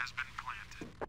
has been planted.